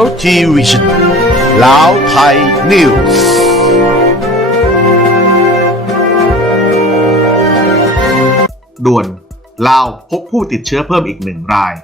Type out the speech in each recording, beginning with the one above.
LG Vision ลาวไทยนิวส์ด่วนลาวพบผู้ติดเชื้อเพิ่มอีกหนึ่งราย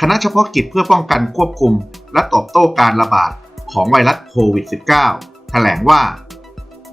คณะเฉพาะกิจเพื่อป้องกันควบคุม และตอบโต้การระบาดของไวรัสโควิด -19 แถลงว่า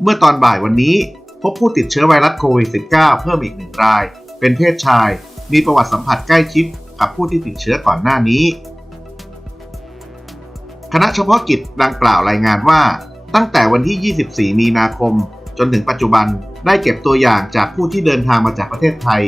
เมื่อตอนบ่ายวันนี้พบผู้ติดเชื้อไวรัสโควิด -19 เพิ่มอีกหนึ่งราย เป็นเพศชาย มีประวัติสัมผัสใกล้ชิดกับผู้ที่ติดเชื้อก่อนหน้านี้ คณะเฉพาะกิจดังกล่าวรายงานว่า ตั้งแต่วันที่ 24 มีนาคม จนถึงปัจจุบันได้เก็บตัวอย่างจากผู้ที่เดินทางมาจากประเทศไทย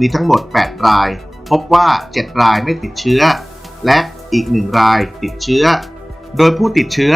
มีทั้งหมด 8 ราย พบว่า 7 รายไม่ติดเชื้อ และอีก 1 รายติดเชื้อ โดยผู้ติดเชื้อ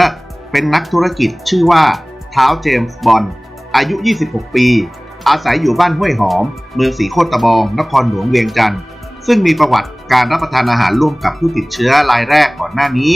เป็นนักธุรกิจชื่อว่าเท้าเจมส์บอลอายุ 26 ปี อาศัยอยู่บ้านห้วยหอม เมืองสีโคตรตะบอง นครหลวงเวียงจันทร์ซึ่งมีประวัติการรับประทานอาหารร่วมกับผู้ติดเชื้อรายแรกก่อนหน้านี้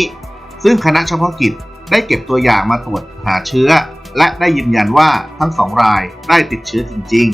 ซึ่งคณะเฉพาะกิจได้เก็บตัวอย่างมาตรวจหาเชื้อ และได้ยืนยันว่าทั้งสองรายได้ติดเชื้อจริง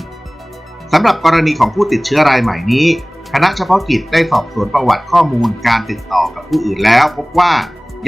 ๆสำหรับกรณีของผู้ติดเชื้อรายใหม่นี้ คณะเฉพาะกิจได้สอบสวนประวัติข้อมูลการติดต่อกับผู้อื่นแล้ว พบว่า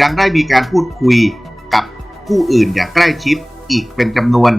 ยังได้มีการพูดคุยกับผู้อื่นอย่างใกล้ชิดอีกเป็นจำนวน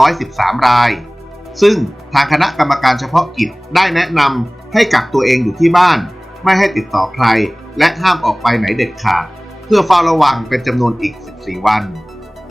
113 ราย ซึ่งทางคณะกรรมการเฉพาะกิจได้แนะนำให้กักตัวเองอยู่ที่บ้าน ไม่ให้ติดต่อใคร และห้ามออกไปไหนเด็ดขาด เพื่อเฝ้าระวังเป็นจำนวนอีก 14 วัน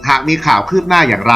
หากมีข่าวคืบหน้าอย่างไร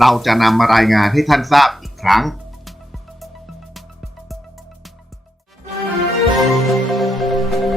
เราจะนำมารายงานให้ท่านทราบอีกครั้ง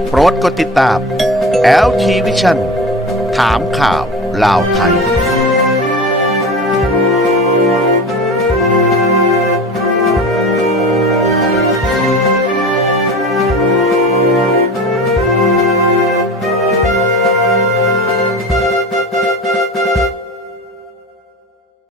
โปรดกดติดตาม LG Vision ถามข่าวลาวไทย